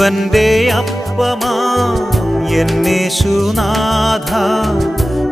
ജീവന്റെ അപ്പമാ എന്നേശുനാഥ.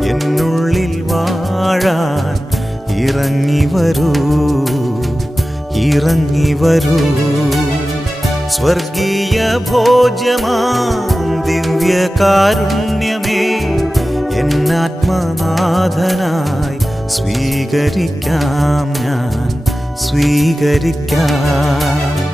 എന്നുള്ളിൽ വാഴാൻ ഇറങ്ങി വരൂ ഇറങ്ങി വരൂ. സ്വർഗീയ ഭോജമാം ദിവ്യ കാരുണ്യമേ എന്നാത്മനാഥനായി സ്വീകരിക്കാം ഞാൻ സ്വീകരിക്കാം.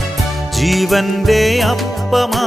ജീവന്റെ അപ്പമാ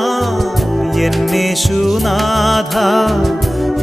എന്നേശുനാഥ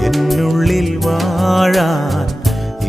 എന്നുള്ളിൽ വാഴാൻ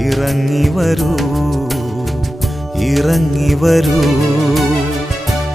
ഇറങ്ങി വരൂ ഇറങ്ങി വരൂ.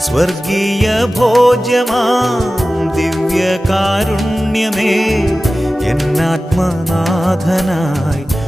സ്വർഗീയ ഭോജ്യമാം ദിവ്യകാരുണ്യമേ എന്നാത്മനാഥനായി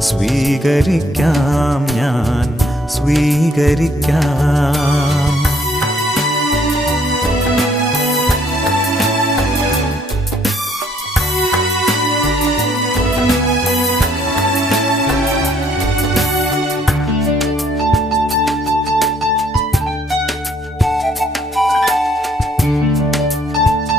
സ്വീകരിക്കാം ഞാൻ സ്വീകരിക്കാം.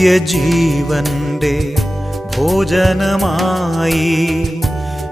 നിത്യജീവന്റെ ഭോജനമായി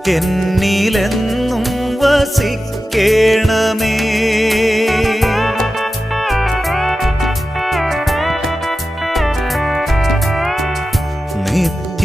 എന്നിലെന്നും വസിക്കേണമേ.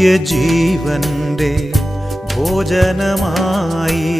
നിത്യജീവന്റെ ഭോജനമായി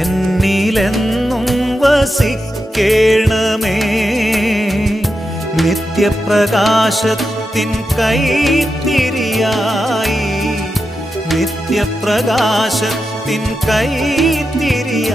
എന്നിലെന്നും വസിക്കേണമേ. നിത്യപ്രകാശത്തിൻ കൈത്തിരിയായി നിത്യപ്രകാശത്തിൻ കൈത്തിരിയായി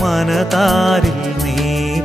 മനതാരിൽ നീ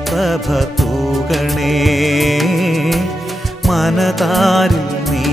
പ്രഭ തൂകണേ മനതാരിൽ നീ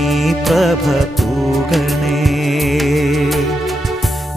പ്രഭ തൂകണേ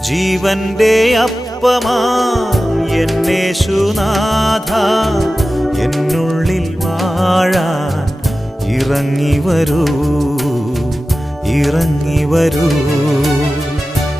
ജീവന്റെ അപ്പമാം എന്നേശുനാഥ എന്നുള്ളിൽ ഇറങ്ങി വരൂ ഇറങ്ങി വരൂ.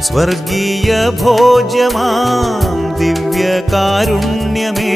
സ്വർഗീയ ഭോജ്യമാം ദിവ്യകാരുണ്യമേ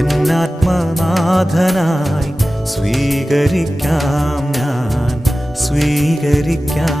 എന്നാത്മനാഥനായി സ്വീകരിക്കാം ഞാൻ സ്വീകരിക്കാം.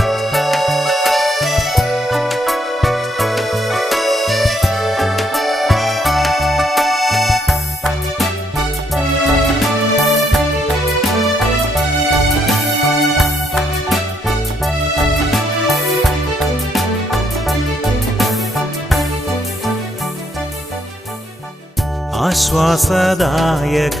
ആശ്വാസദായക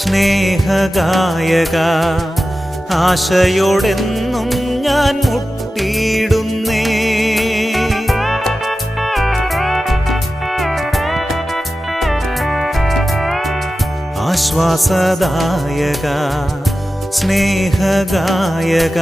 സ്നേഹഗായക ആശയോടെന്നും ഞാൻ മുട്ടിയിടുന്നേ. ആശ്വാസദായക സ്നേഹഗായക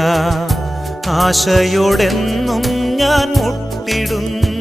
ആശയോടെന്നും ഞാൻ മുട്ടിടുന്നേ.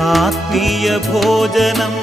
ആത്മീയ ഭോജനം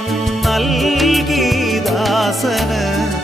നൽകി ദാസന്.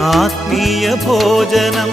ആത്മീയ ഭോജനം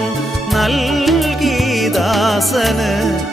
നൽകി ദാസന്.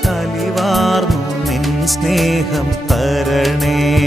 അലിവാർന്നു നിൻ സ്നേഹം തരണേ.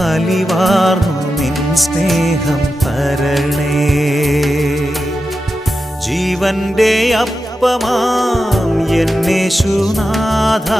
അലിവാർന്നു നിൻ സ്നേഹം തരണേ. ജീവന്റെ അപ്പമാം എന്നേശുനാഥ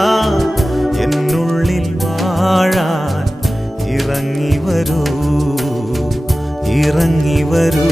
എന്നുള്ളിൽ വാഴാൻ ഇറങ്ങി വരൂ ഇറങ്ങി വരൂ.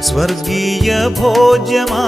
സ്വർഗീയ ഭോജമാ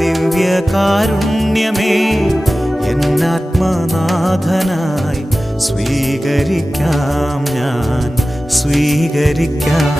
ദിവ്യ കാരുണ്യമേ എന്നാത്മനാഥനായി സ്വീകരിക്കാം ഞാൻ സ്വീകരിക്കാം.